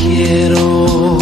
quiero.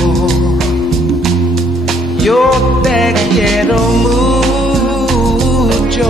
Yo te quiero mucho.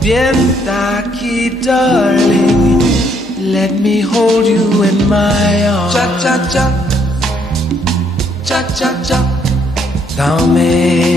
Bien aquí, darling. Let me hold you in my arms. Cha cha cha. Cha cha cha. Dame,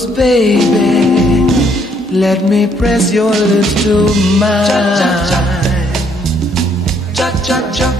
close, baby. Let me press your lips to mine. Cha cha cha. Cha cha cha.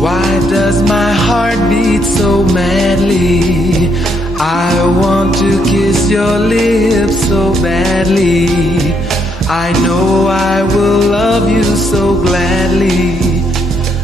Why does my heart beat so madly? I want to kiss your lips so badly. I know I will love you so gladly.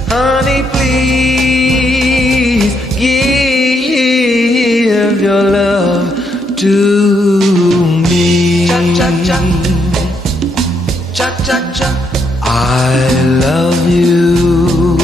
Honey, please give your love to me. Cha cha cha. Cha cha cha. I love you.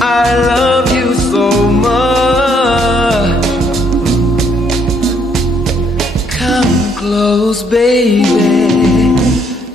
I love you so much. Come close, baby.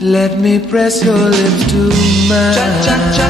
Let me press your lips to mine. Cha cha cha.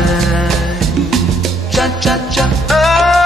Cha cha cha.